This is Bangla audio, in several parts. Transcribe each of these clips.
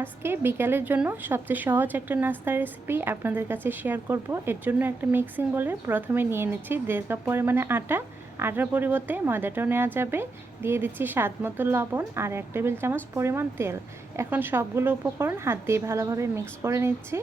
আজকে বিকালের জন্য সবচেয়ে সহজ একটা নাস্তার রেসিপি আপনাদের কাছে শেয়ার করব। এর জন্য একটা মিক্সিং বলে প্রথমে নিয়ে নিচ্ছি দেড় কাপ পরিমাণে আটা। আটার পরিবর্তে ময়দাটাও নেওয়া যাবে। দিয়ে দিচ্ছি স্বাদ মতো লবণ আর এক টেবিল চামচ পরিমাণ তেল। এখন সবগুলো উপকরণ হাত দিয়ে ভালোভাবে মিক্স করে নিচ্ছি।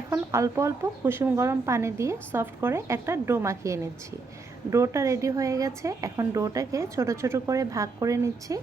এখন অল্প অল্প কুসুম গরম পানি দিয়ে সফট করে একটা ডো মাখিয়ে নিচ্ছি। ডোটা রেডি হয়ে গেছে। এখন ডোটাকে ছোট ছোট করে ভাগ করে নিচ্ছি।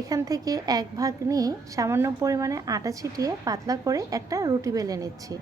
এখান থেকে এক ভাগ নিয়ে সামান্য পরিমাণে আটা ছিটিয়ে পাতলা করে একটা রুটি বেলে নিচ্ছি।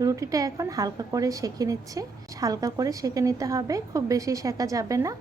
রুটিটা এখন হালকা করে সেঁকে নিচ্ছে। হালকা করে সেঁকে নিতে হবে, খুব বেশি সেঁকা যাবে না।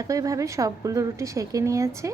একইভাবে সবগুলো রুটি সেঁকে নিয়েছি।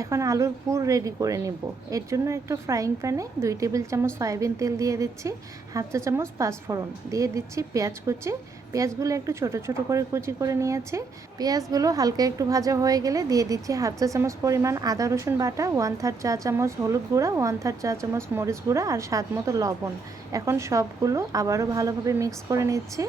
এখন আলুর পুর রেডি করে নিব। এর জন্য একটু ফ্রাইং প্যানে দুই টেবিল চামচ সয়াবিন তেল দিয়ে দিচ্ছি, হাফ চা চামচ পাঁচফোড়ন। দিয়ে দিচ্ছি পেঁয়াজ কুচি। পেঁয়াজগুলো একটু ছোট ছোট করে কুচি করে নিয়েছি। পেঁয়াজগুলো হালকা একটু ভাজা হয়ে গেলে দিয়ে দিচ্ছি হাফ চা চামচ পরিমাণ আদা, রসুন বাটা ওয়ান থার্ড চা চামচ হলুদ গুঁড়া ওয়ান থার্ড চা চামচ মরিচ গুঁড়া আর স্বাদ মতো লবণ। এখন সবগুলো আবারও ভালোভাবে মিক্স করে নিচ্ছি।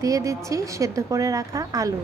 দিয়ে দিচ্ছি সেদ্ধ করে রাখা আলু।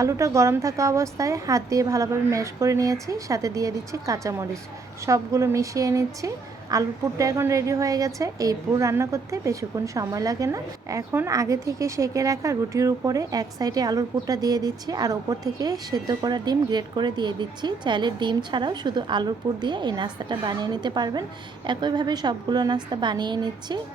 আলুটা গরম থাকা অবস্থায় হাত দিয়ে ভালোভাবে ম্যাশ করে নিয়েছি, সাথে দিয়ে দিচ্ছি কাঁচামরিচ। সবগুলো মিশিয়ে নিচ্ছি। আলুর পুরটা এখন রেডি হয়ে গেছে। এই পুর রান্না করতে বেশিক্ষণ সময় লাগে না। এখন আগে থেকে সেকে রাখা রুটির উপরে এক সাইডে আলুর পুরটা দিয়ে দিচ্ছি আর ওপর থেকে সেদ্ধ করা ডিম গ্রেট করে দিয়ে দিচ্ছি। চাইলে ডিম ছাড়াও শুধু আলুর পুর দিয়ে এই নাস্তাটা বানিয়ে নিতে পারবেন। একইভাবে সবগুলো নাস্তা বানিয়ে নিচ্ছি।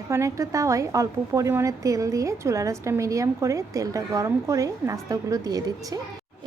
এখন একটা তাওয়ায় অল্প পরিমাণে তেল দিয়ে চুলা রাসটা মিডিয়াম করে তেলটা গরম করে নাস্তাগুলো দিয়ে দিচ্ছি।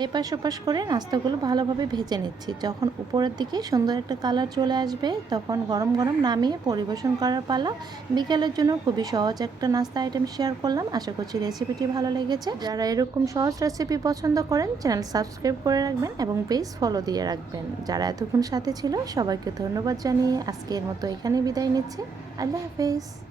এপাশ ওপাশ করে নাস্তাগুলো ভালোভাবে ভেজে নিচ্ছি। যখন উপরের দিকে সুন্দর একটা কালার চলে আসবে, তখন গরম গরম নামিয়ে পরিবেশন করার পালা বিকেলের জন্য খুবই সহজ একটা নাস্তা আইটেম শেয়ার করলাম। আশা করছি রেসিপিটি ভালো লেগেছে। যারা এরকম সহজ রেসিপি পছন্দ করেন চ্যানেল সাবস্ক্রাইব করে রাখবেন এবং পেজ ফলো দিয়ে রাখবেন। যারা এতক্ষণ সাথে ছিল, সবাইকে ধন্যবাদ জানিয়ে আজকের মতো এখানে বিদায় নিচ্ছে। আল্লাহ হাফেজ।